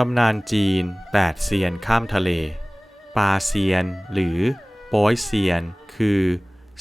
ตำนานจีน 8 เซียนข้ามทะเล ปาเซียน หรือโป้ยเซียน คือ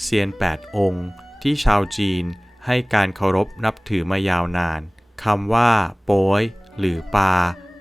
เซียน 8 องค์ ที่ชาวจีนให้การเคารพนับถือมายาวนานคำว่า โป้ยหรือปา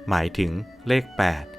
หมายถึงเลข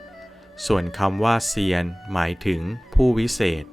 8 ส่วนคำว่าเซียน หมายถึงผู้วิเศษ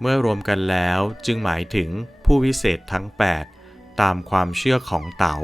เมื่อรวมกันแล้วจึงหมายถึงผู้วิเศษทั้ง 8 ตามความเชื่อของเต๋า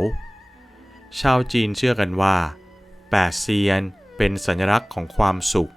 ชาวจีนเชื่อกันว่า แปดเซียน เป็นสัญลักษณ์ของความสุข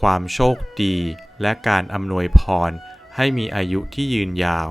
ความโชคดี และการอำนวยพรให้มีอายุที่ยืนยาว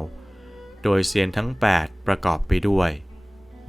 โดยเซียนทั้ง 8 ประกอบไปด้วย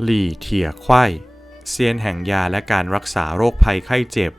หลี่เถี่ยไข้เซียนแห่งยาและการรักษาโรคภัยไข้เจ็บ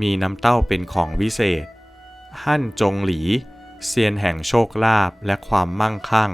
มีน้ำเต้าเป็นของวิเศษ หั่นจงหลี เซียนแห่งโชคลาภและความมั่งคั่ง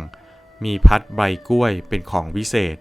มีพัดใบกล้วยเป็นของวิเศษ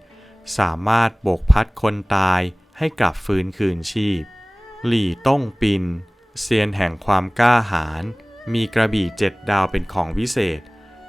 สามารถโบกพัดคนตาย ให้กลับฟื้นคืนชีพ หลี่ต้งปินเซียนแห่งความกล้าหาญมีกระบี่เจ็ดดาวเป็นของวิเศษ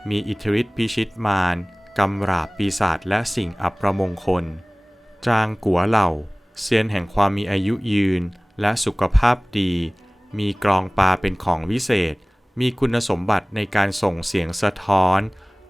มีอิทธิฤทธิพิชิตมารกำราบปีศาจและสิ่งอัปมงคล จางกัวเหล่า เซียนแห่งความมีอายุยืนและสุขภาพดี มีกรองปลาเป็นของวิเศษ มีคุณสมบัติในการส่งเสียงสะท้อน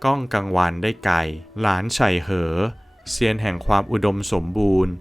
ก้องกังวานได้ไกล หลานไฉเหอ เซียนแห่งความอุดมสมบูรณ์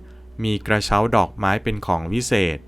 มีกระเช้าดอกไม้เป็นของวิเศษ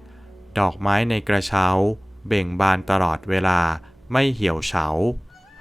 ดอกไม้ในกระเช้า เบ่งบานตลอดเวลาไม่เหี่ยวเฉา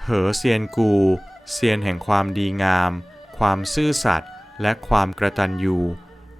เหอเซียนกู เซียนแห่งความดีงาม ความซื่อสัตย์และความกระตันยู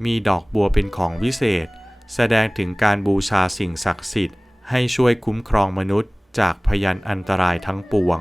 มีดอกบัวเป็นของวิเศษ แสดงถึงการบูชาสิ่งศักดิ์สิทธิ์ ให้ช่วยคุ้มครองมนุษย์ จากพยันอันตรายทั้งปวง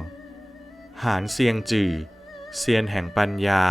หานเซียงจือเซียนแห่งปัญญา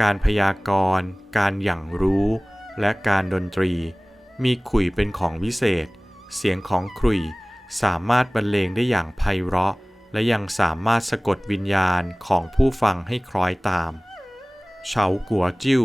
การพยากรณ์ การหยั่งรู้ และการดนตรี มีขลุ่ยเป็นของวิเศษ เสียงของขลุ่ยสามารถบรรเลงได้อย่างไพเราะ และยังสามารถสะกดวิญญาณของผู้ฟังให้คล้อยตาม เฉากัวจิ้ว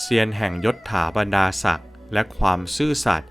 เซียนแห่งยศถาบรรดาศักดิ์และความซื่อสัตย์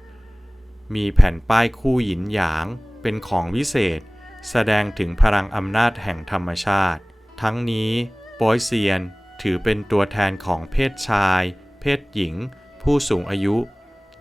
มีแผ่นป้ายคู่หยินหยางเป็นของวิเศษ แสดงถึงพลังอำนาจแห่งธรรมชาติ ทั้งนี้โป้ยเซียนถือเป็นตัวแทนของเพศชาย เพศหญิง ผู้สูงอายุ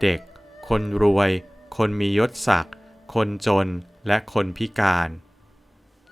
เด็ก คนรวย คนมียศศักดิ์คนจนและคนพิการ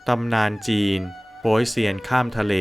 ตำนานจีน โป้ยเซียนข้ามทะเล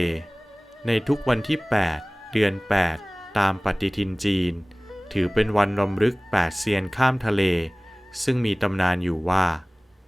ในทุกวันที่ 8 เดือน 8 ตามปฏิทินจีน ถือเป็นวันรำลึก 8 เซียนข้ามทะเล ซึ่งมีตำนานอยู่ว่า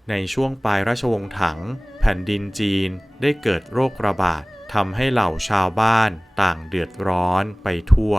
ในช่วงปลายราชวงศ์ถัง แผ่นดินจีนได้เกิดโรคระบาดทำให้เหล่าชาวบ้านต่างเดือดร้อนไปทั่ว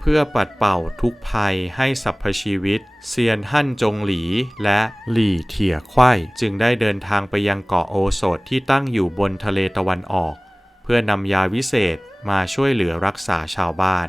เพื่อปัดเป่าทุกภัยให้สรรพชีวิต เซียนหั่นจงหลีและหลี่เถี่ยไข้จึงได้เดินทางไปยังเกาะโอโสถที่ตั้งอยู่บนทะเลตะวันออก เพื่อนำยาวิเศษมาช่วยเหลือรักษาชาวบ้าน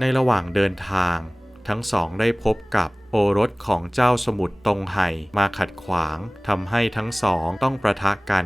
ในระหว่างเดินทาง ทั้งสองได้พบกับโอรสของเจ้าสมุทรตงไห่มาขัดขวางทำให้ทั้งสองต้องประทะกัน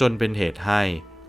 จนเป็นเหตุให้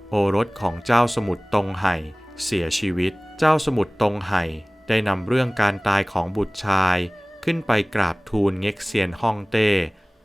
โอรสของเจ้าสมุทรตงไห่เสียชีวิต เจ้าสมุทรตงไห่ ได้นำเรื่องการตายของบุตรชายขึ้นไปกราบทูลเง็กเซียนฮ่องเต้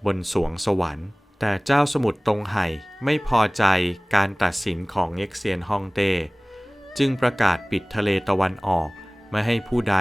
บนสวงสวรรค์ แต่เจ้าสมุทรตงไห่ไม่พอใจการตัดสินของเง็กเซียนฮ่องเต้จึงประกาศปิดทะเลตะวันออกไม่ให้ผู้ใด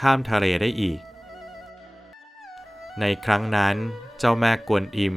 ข้ามทะเลได้อีก ในครั้งนั้นเจ้าแม่กวนอิม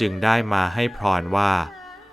จึงได้มาให้พรว่า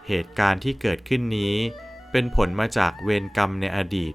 เหตุการณ์ที่เกิดขึ้นนี้เป็นผลมาจากเวรกรรมในอดีต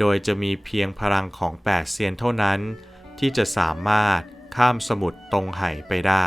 โดยจะมีเพียงพลังของแปดเซียนเท่านั้น ที่จะสามารถข้ามสมุทรตรงไห่ไปได้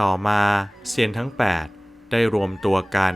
ต่อมาเซียนทั้ง 8 ได้รวมตัวกัน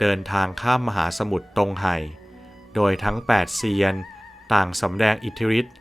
เดินทางข้ามมหาสมุทรตรงไห่ โดยทั้ง 8 เซียนต่างสำแดงอิทธิฤทธิ์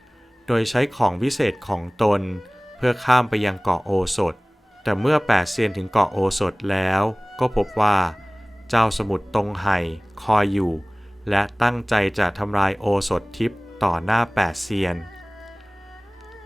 โดยใช้ของวิเศษของตน เพื่อข้ามไปยังเกาะโอสถ แต่เมื่อ 8 เซียนถึงเกาะโอสถแล้ว ก็พบว่า เจ้าสมุทรตรงไห่คอยอยู่ และตั้งใจจะทำลายโอสถทิพย์ต่อหน้า8เซียน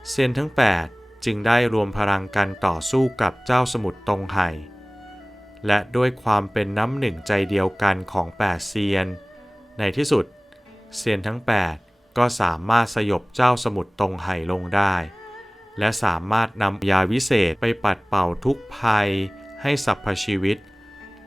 เซียนทั้ง 8 จึงได้รวมพลังกันต่อสู้กับเจ้าสมุทรตรงไห่ และด้วยความเป็นน้ำหนึ่งใจเดียวกันของ8เซียน ในที่สุด เซียนทั้ง 8 ก็สามารถสยบเจ้าสมุทรตรงไห่ลงได้ และสามารถนำยาวิเศษไปปัดเป่าทุกภัยให้สรรพชีวิต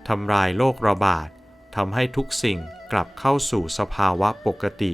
ทำลายโรคระบาด ทำให้ทุกสิ่งกลับเข้าสู่สภาวะปกติ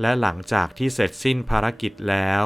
และหลังจากที่เสร็จสิ้นภารกิจแล้ว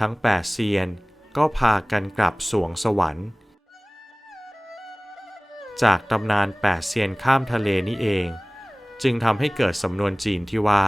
ทั้ง8เซียนก็พากันกลับสวงสวรรค์ จากตำนานแปดเซียนข้ามทะเลนี่เอง จึงทำให้เกิดสำนวนจีนที่ว่า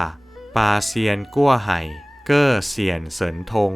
ปาเซียนกั้วไห่เก้อเซียนเสินทง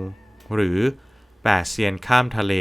หรือแปดเซียนข้ามทะเล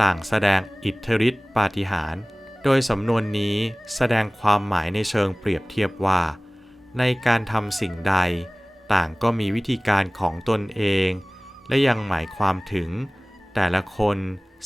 ต่างแสดงอิทธิฤทธิปาฏิหาริย์ โดยสำนวนนี้แสดงความหมายในเชิงเปรียบเทียบว่า ในการทำสิ่งใด ต่างก็มีวิธีการของตนเอง และยังหมายความถึง แต่ละคน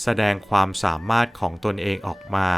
แสดงความสามารถของตนเองออกมา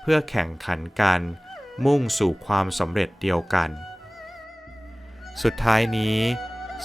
เพื่อแข่งขันกัน มุ่งสู่ความสำเร็จเดียวกัน สุดท้ายนี้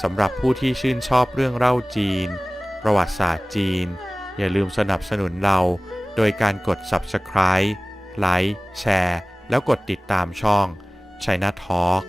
สำหรับผู้ที่ชื่นชอบเรื่องเล่าจีน ประวัติศาสตร์จีน อย่าลืมสนับสนุนเราโดยการกด Subscribe ไลค์แชร์แล้วกดติดตามช่อง China Talk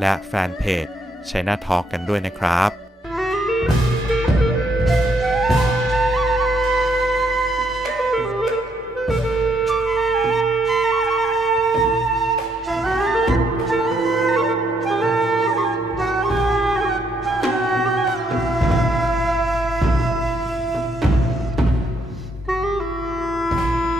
และแฟนเพจ China Talk กันด้วยนะครับ